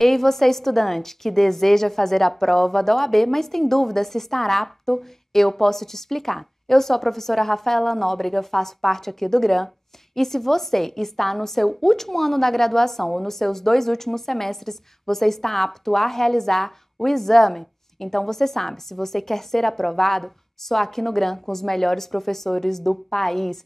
Ei, você estudante que deseja fazer a prova da OAB, mas tem dúvida se está apto, eu posso te explicar. Eu sou a professora Rafaela Nóbrega, faço parte aqui do GRAM. E se você está no seu último ano da graduação ou nos seus dois últimos semestres, você está apto a realizar o exame. Então você sabe, se você quer ser aprovado, só aqui no GRAM com os melhores professores do país.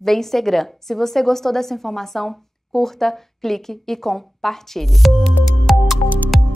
Vem ser GRAM. Se você gostou dessa informação, curta, clique e compartilhe. Bye.